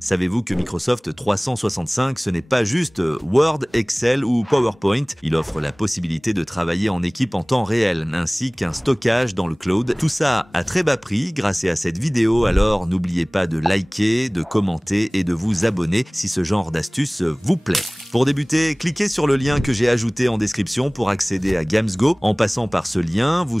Savez-vous que Microsoft 365 ce n'est pas juste Word, Excel ou PowerPoint, il offre la possibilité de travailler en équipe en temps réel ainsi qu'un stockage dans le cloud. Tout ça à très bas prix grâce à cette vidéo alors n'oubliez pas de liker, de commenter et de vous abonner si ce genre d'astuce vous plaît. Pour débuter, cliquez sur le lien que j'ai ajouté en description pour accéder à GamesGo. En passant par ce lien, vous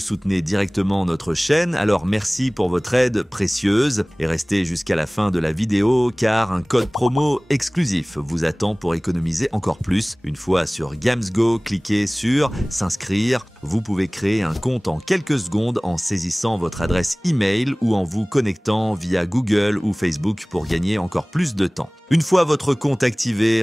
soutenez directement notre chaîne, alors merci pour votre aide précieuse et restez jusqu'à la fin de la vidéo un code promo exclusif vous attend pour économiser encore plus. Une fois sur GamesGo, cliquez sur s'inscrire. Vous pouvez créer un compte en quelques secondes en saisissant votre adresse email ou en vous connectant via Google ou Facebook pour gagner encore plus de temps. Une fois votre compte activé,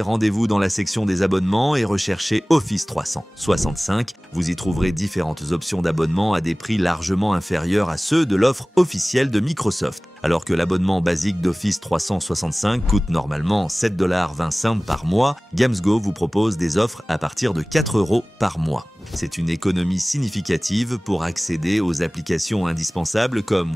rendez-vous dans la section des abonnements et recherchez Office 365. Vous y trouverez différentes options d'abonnement à des prix largement inférieurs à ceux de l'offre officielle de Microsoft. Alors que l'abonnement basique d'Office 365 coûte normalement 7,25$ par mois, GamesGo vous propose des offres à partir de 4 euros par mois. C'est une économie significative pour accéder aux applications indispensables comme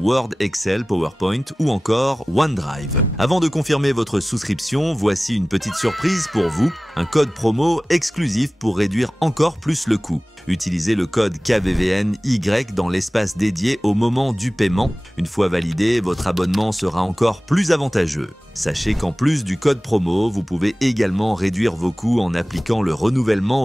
Word, Excel, PowerPoint ou encore OneDrive. Avant de confirmer votre souscription, voici une petite surprise pour vous, un code promo exclusif pour réduire encore plus le coût. Utilisez le code KVVNY dans l'espace dédié au moment du paiement. Une fois validé, votre abonnement sera encore plus avantageux. Sachez qu'en plus du code promo, vous pouvez également réduire vos coûts en appliquant le renouvellement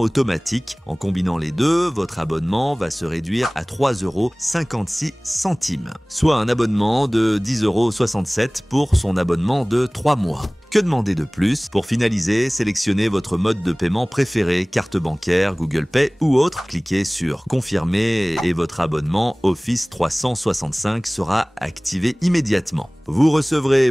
automatique. En combinant les votre abonnement va se réduire à 3,56 centimes, soit un abonnement de 10,67€ pour son abonnement de 3 mois. Que demander de plus? Pour finaliser, sélectionnez votre mode de paiement préféré, carte bancaire, Google Pay ou autre. Cliquez sur Confirmer et votre abonnement Office 365 sera activé immédiatement. Vous recevrez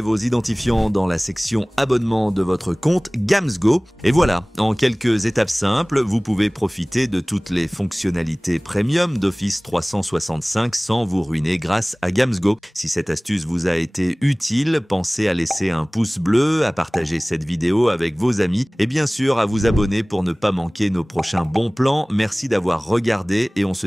vos identifiants dans la section abonnement de votre compte GamsGo. Et voilà, en quelques étapes simples, vous pouvez profiter de toutes les fonctionnalités premium d'Office 365 sans vous ruiner grâce à GamsGo. Si cette astuce vous a été utile, pensez à laisser un pouce bleu, à partager cette vidéo avec vos amis et bien sûr à vous abonner pour ne pas manquer nos prochains bons plans. Merci d'avoir regardé et on se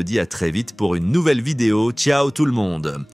dit à très vite pour une nouvelle vidéo. Ciao tout le monde